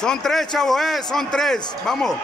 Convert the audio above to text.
Son tres, chavos, eh, son tres. Vamos.